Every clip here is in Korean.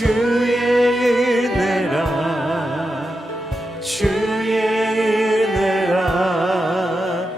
주의 은혜라. 주의 은혜라.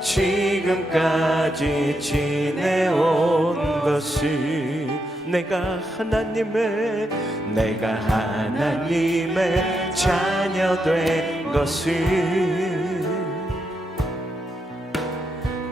지금까지 지내온 것을 내가 하나님의 내가 하나님의 자녀 된 것을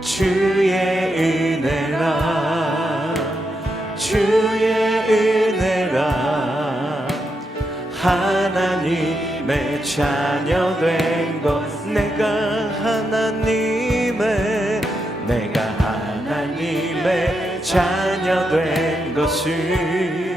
주의 은혜라. 주의 은혜 하나님의 자녀 된 것 내가 하나님의 내가 하나님의 자녀 된 것을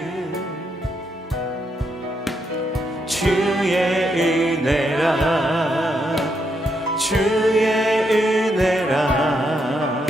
주의 은혜라 주의 은혜라.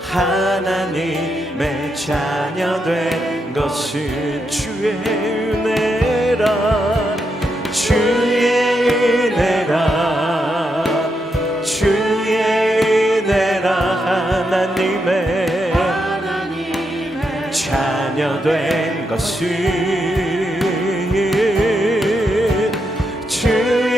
하나님의 자녀 된 것은 주의 은혜라 주의 은혜라 주의 은혜라 하나님의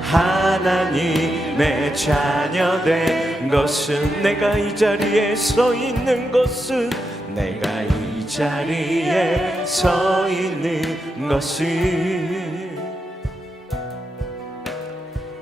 하나님의 자녀 된 것은 내가 이 자리에 서 있는 것은 내가 이 자리에 서 있는 것은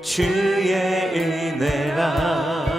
주의 은혜라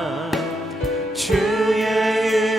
주의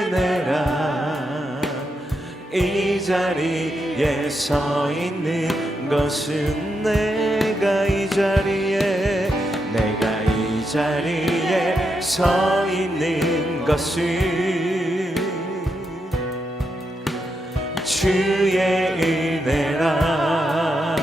은혜라. 이 자리에 서 있는 것은 내 자리에 서 있는 것은 주의 은혜라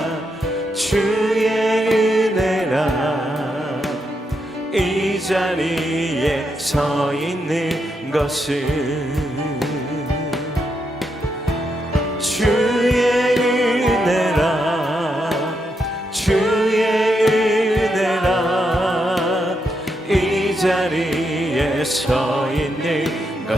주의 은혜라. 이 자리에 서 있는 것은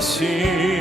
있는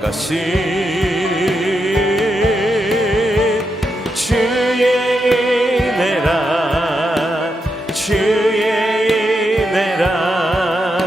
것은 주의 은혜라 주의 은혜라.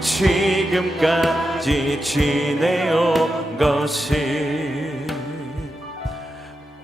지금까지 지내온 것은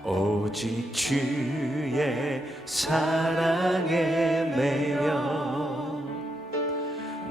오직 주의 사랑에 매여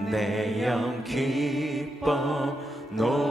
내 영 기뻐 노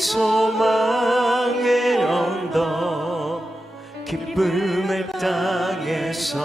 소망의 언덕 기쁨의 땅에서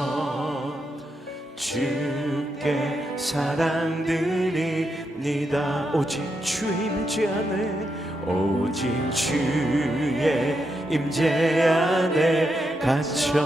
주께 사랑 드립니다. 오직 주 임재 안에 오직 주의 임재 안에 갇혀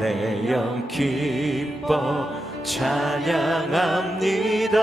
내 영 기뻐 찬양합니다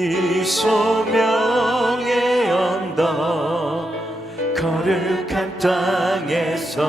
이 소명의 언덕 거룩한 땅에서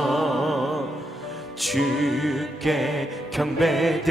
주께 경배드립니다.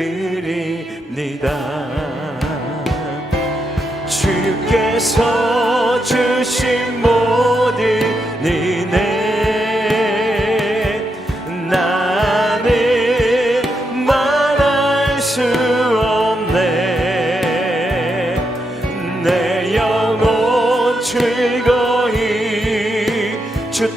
주께서 주신 모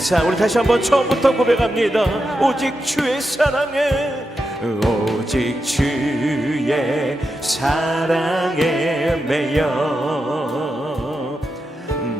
사, 우리 다시 한번 처음부터 고백합니다. 오직 주의 사랑에 오직 주의 사랑에 매여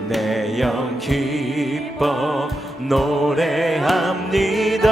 내 영 기뻐 노래합니다.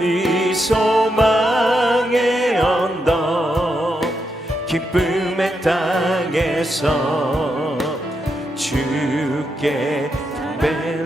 이 소망의 언덕 기쁨의 땅에서 주께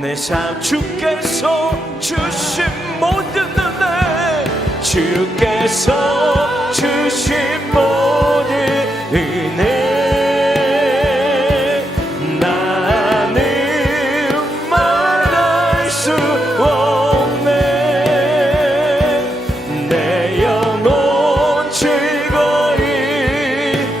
내 삶 주께서 주신 모든 은혜 주께서 주신 모든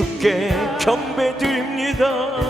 주께 경배드립니다.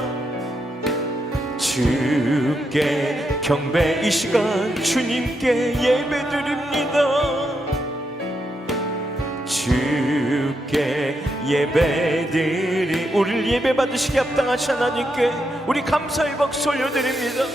주께 경배 이 시간 주님께 예배드립니다. 주께 예배드리 우리를 예배 받으시게 합당하신 하나님께 우리 감사의 박수 올려드립니다.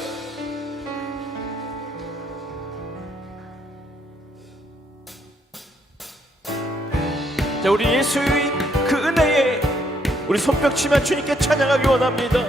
자 우리 예수의 우리 손뼉 치며 주님께 찬양하기 원합니다.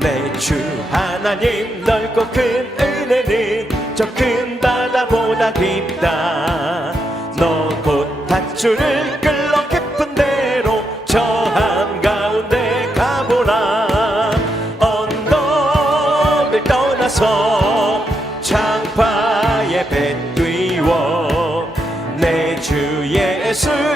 내 주 하나님 넓고 큰 은혜는 저 큰 바다보다 깊다. 너곧 밧줄을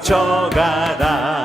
져가라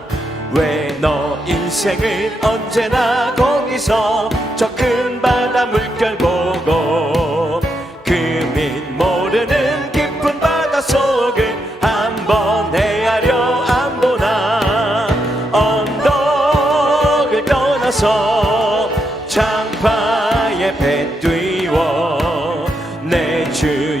왜 너 인생은 언제나 거기서 저 큰 바다 물결 보고 그밑 모르는 깊은 바다 속을 한번 헤아려 안 보나. 언덕을 떠나서 장파에 배 띄워 내주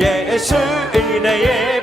예수 바다로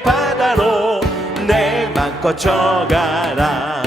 내 맘껏 져가라.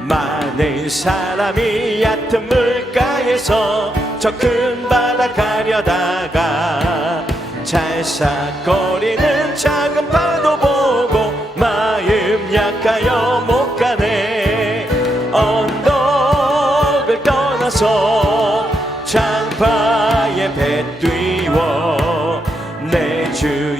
많은 사람이 얕은 물가에서 저 큰 바다 가려다가 찰싹거리는 작은 파도 보고 마음 약하여 못 가네. 언덕을 떠나서 장파에 배 띄워 내주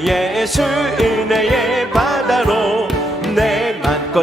예수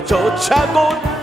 Chỗ.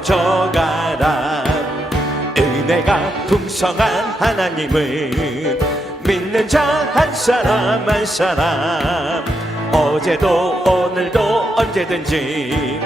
져가라. 은혜가 풍성한 하나님을 믿는 자 한 사람 한 사람. 어제도 오늘도 언제든지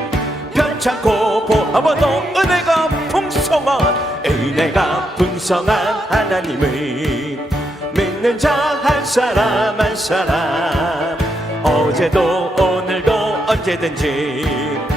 편찮고 보아봐도 은혜가 풍성한 은혜가 풍성한 하나님을 믿는 자 한 사람 한 사람. 어제도 오늘도 언제든지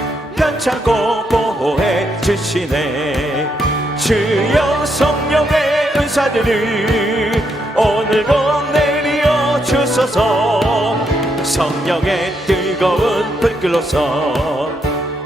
편찮고 보호해 주시네. 주여 성령의 은사들을 오늘도 내리어 주소서. 성령의 뜨거운 불길로서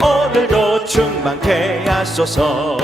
오늘도 충만케 하소서.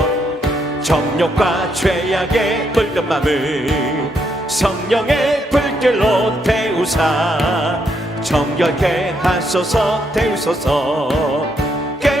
정욕과 죄악의 물든 맘을 성령의 불길로 태우사 정결케 하소서 태우소서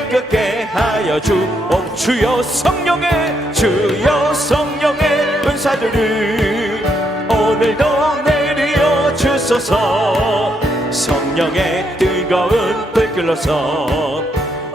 깨끗게 하여 주옵 주여 성령의 주여 성령의 은사들을 오늘도 내리어 주소서. 성령의 뜨거운 불길로서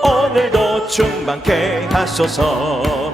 오늘도 충만케 하소서.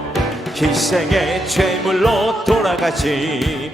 희생의 제물로 돌아가시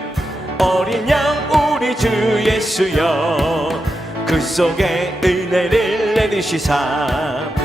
어린 양 우리 주 예수여 그 속에 은혜를 내리시사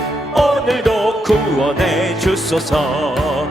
구원해 주소서.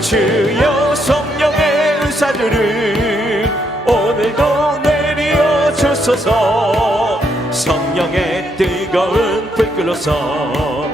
주여 성령의 은사들을 오늘도 내리어 주소서. 성령의 뜨거운 불길로서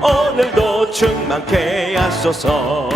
오늘도 충만케 하소서.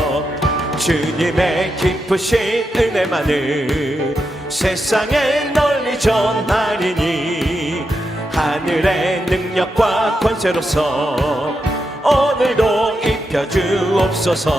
주님의 기쁘신 은혜만을 세상에 널리 전하리니 하늘의 능력과 권세로서 오늘도 입혀주옵소서.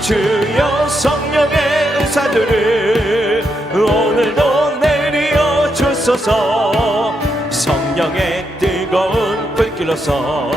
주여 성령의 은사들을 오늘도 내리어 주소서. 성령의 뜨거운 불길로서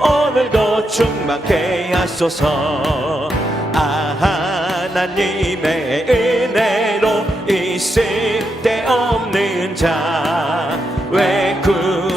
오늘도 충만케 하소서. 아 하나님의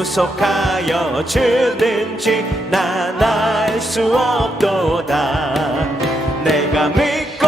구속하여 주는지 난 알 수 없도다. 내가 믿고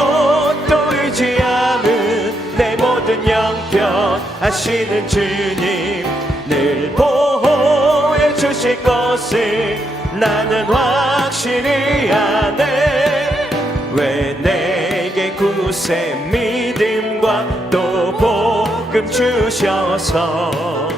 또 의지함은 내 모든 영변 하시는 주님 늘 보호해 주실 것을 나는 확실히 아네. 왜 내게 구세 믿음과 또 복음 주셔서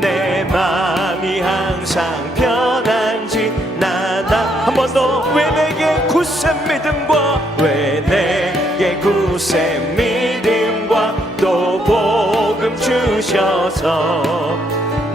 내 마음 이 항상 편한지 나나 한번 더 왜 내게 구세 믿음과 왜 내게 구세 믿음과 또 복음 주셔서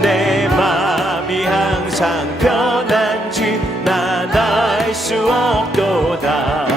내 마음이 항상 편한지 난알수 없도다.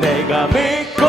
내가 믿고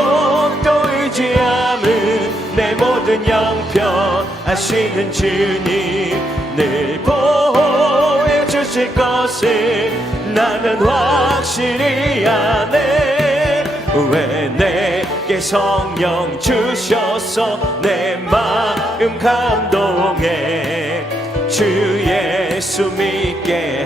또 의지함은 내 모든 영편 하시는 주님 늘 보호해 주실 것을 나는 확실히 아네. 왜 내게 성령 주셔서 내 마음 감동해? 주 예수 믿게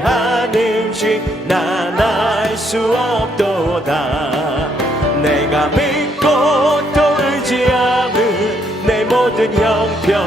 하는지 난알 수 없도다 모든 형편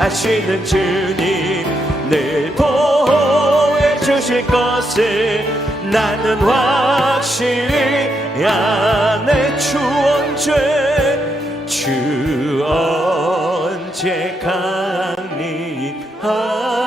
하시는 주님 늘 보호해 주실 것을 나는 확실히 아네 주 언제 주 언제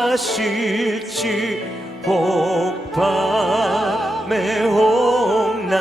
강림하실지 혹밤에 혹낮에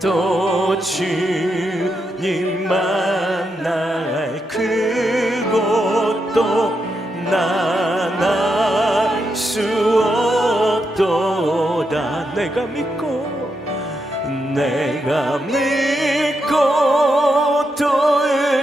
또 주 님 만날 그곳도 나날 수 없도다. 내가 믿고 내가 믿고 또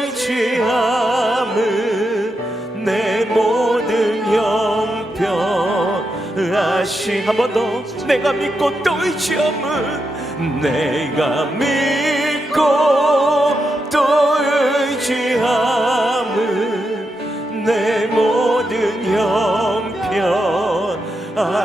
의지함은 내 모든 형편 아시. 한 번 더. 내가 믿고 또 의지함은 내가 믿고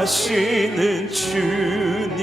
하시는 주님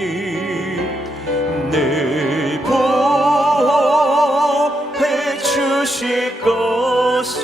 늘 보호해 주실 것을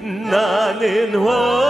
나는 확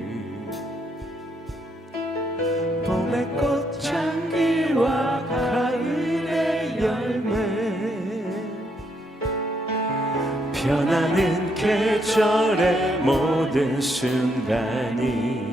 변하는 계절의 모든 순간이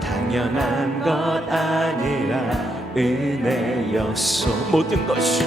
당연한 것 아니라 은혜였소. 모든 것이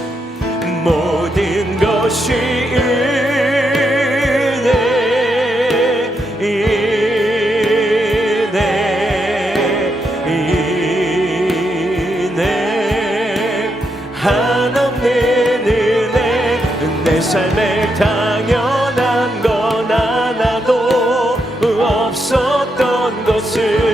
모든 것이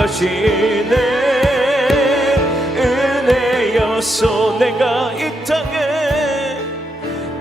것이 내 은혜였소 내가 이 땅에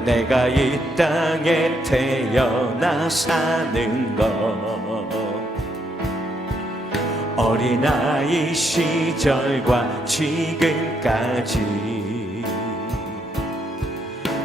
내가 이 땅에 태어나 사는 것. 어린아이 시절과 지금까지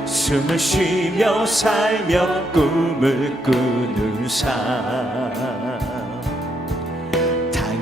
숨을 쉬며 살며 꿈을 꾸는 삶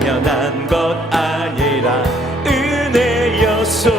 당연한 것 아니라 은혜였소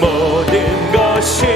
모든 것이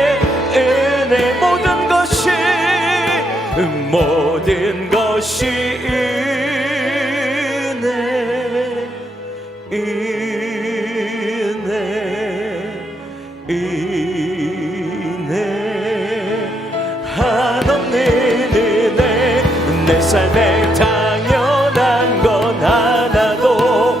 삶에 당연한 건 하나도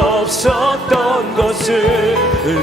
없었던 것을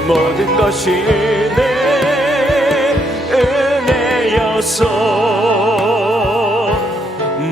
모든 것이 은혜 은혜였어.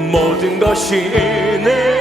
모든 것이 은혜